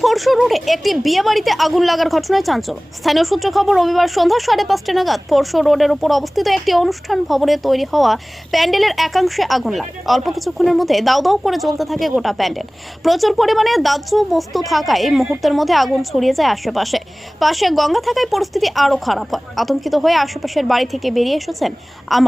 ফোরশো রোডে একটি বিয়ে বাড়িতে আগুন লাগার ঘটনায় চাঞ্চল্য। স্থানীয় সূত্রে খবর, রবিবার সন্ধ্যা সাড়ে পাঁচটা নাগাদ ফোরশো রোডের উপর অবস্থিত একটি অনুষ্ঠান ভবনে তৈরি হওয়া প্যান্ডেলের একাংশে আগুন লাগে। অল্প কিছুক্ষণের মধ্যে দাউ দাউ করে জ্বলতে থাকে গোটা প্যান্ডেল। প্রচুর পরিমাণে দাহ্য বস্তু থাকায় এই মুহূর্তের মধ্যে আগুন ছড়িয়ে যায় আশেপাশে। পাশে গঙ্গা থাকায় পরিস্থিতি আরও খারাপ হয়। আতঙ্কিত হয়ে আশেপাশের বাড়ি থেকে বেরিয়ে এসেছেন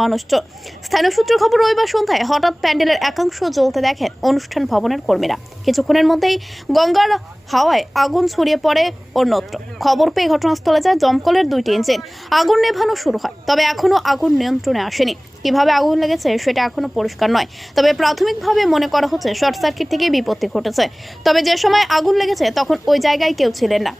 মানুষজন স্থানীয় সূত্রে খবর, রবিবার সন্ধ্যায় হঠাৎ প্যান্ডেলের একাংশ জ্বলতে দেখেন অনুষ্ঠান ভবনের কর্মীরা। কিছুক্ষণের মধ্যেই গঙ্গার হাওয়ায় আগুন ছড়িয়ে পড়ে অন্যত্র। খবর পেয়ে ঘটনাস্থলে যায় দমকলের দুইটি ইঞ্জিন। আগুন নেভানো শুরু হয়, তবে এখনও আগুন নিয়ন্ত্রণে আসেনি। কীভাবে আগুন লেগেছে সেটা এখনও পরিষ্কার নয়, তবে প্রাথমিকভাবে মনে করা হচ্ছে শর্ট সার্কিট থেকে বিপত্তি ঘটেছে। তবে যে সময় আগুন লেগেছে তখন ওই জায়গায় কেউ ছিলেন না,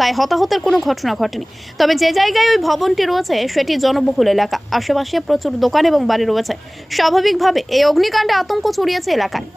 তাই হতাহতের কোনো ঘটনা ঘটেনি। তবে যে জায়গায় ওই ভবনটি রয়েছে সেটি জনবহুল এলাকা, আশেপাশে প্রচুর দোকান এবং বাড়ি রয়েছে। স্বাভাবিকভাবে এই অগ্নিকাণ্ডে আতঙ্ক ছড়িয়েছে এলাকায়।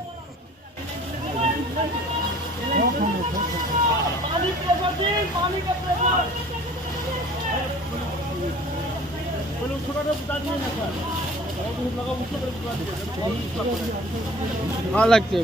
ভালো লাগছে।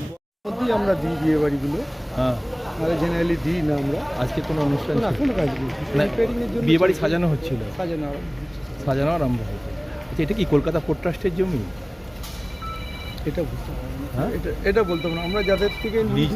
মধ্যেই আমরা দিই বিয়ে বাড়িগুলো। হ্যাঁ। আর জেনারেলি দিই না আমরা। আজকে কোনো অনুষ্ঠান না? কোনো কাজ নেই। না, রিপেয়ারিংয়ের জন্য বিয়ে বাড়ি সাজানো হচ্ছিল। সাজানো সাজানো আরম্ভ হয়েছে। আচ্ছা এটা কি কলকাতা পোর্ট ট্রাস্টের জমি? এটা বুঝতে হ্যাঁ? এটা এটা বলতে পারব না। আমরা যাদের থেকে নিয়ে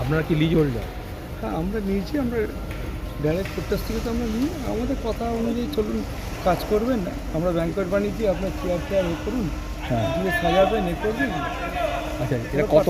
আপনারা কি লিজ হোল্ডার হ্যাঁ আমরা নিয়েছি আমরা ডাইরেক্ট প্রত্যাশ থেকে তো আমরা নিই। আমাদের কথা অনুযায়ী চলুন কাজ করবেন। না আমরা ব্যাংকের বানিয়েছি আপনার চেয়ার চেয়ার এ করুন। হ্যাঁ। দিয়ে সাজাবেন এ করবেন। আচ্ছা এটা কত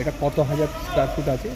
এটা কত হাজার স্কোয়ার ফুট আছে?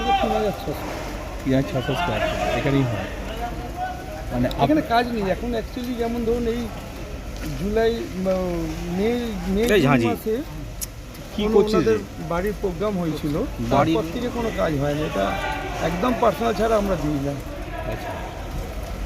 এটা তিন হাজার ছশো। তিন হাজার ছশো স্কোয়ার ফুট এখানেই হয়। মানে এখানে কাজ নেই। এখন অ্যাকচুয়ালি যেমন ধরুন এই জুলাই মে মে। মাসে কি করছিস? বাড়ির প্রোগ্রাম হয়েছিল। বাড়ির- থেকে কোনো কাজ হয়নি। এটা একদম পার্সোনাল ছাড়া আমরা দিই না। আচ্ছা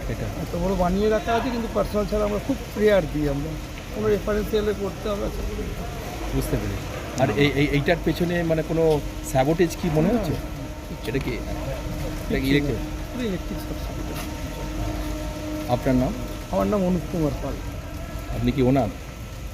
এটা। এত বড় বানিয়ে রাখা আছে কিন্তু পার্সোনাল ছাড়া আমরা খুব প্রেয়ার দিই আমরা। কোনো রেফারেন্সিয়ালে করতে হবে আচ্ছা, বুঝতে পেরেছি। আর এই এই- এইটার পেছনে মানে কোনো স্যাবোটেজ কি মনে হচ্ছে? এটা কি এটা কি ইলেকট্রিক আপনার নাম? আমার নাম অনুপ কুমার পাল। আপনি কি ওনার?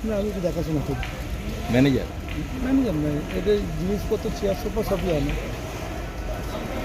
না আমি একটু দেখাশোনা করি। ম্যানেজার না এদের জিনিসপত্র চেয়ার সোফা সবই আনে।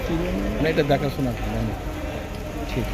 সেই মানে এটা দেখাশোনা মানে ঠিক।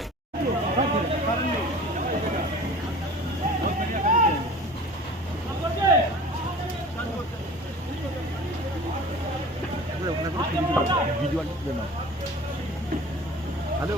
হ্যালো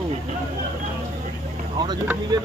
আমরা যদি মিলেন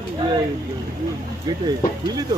গেটে বুঝলি তো?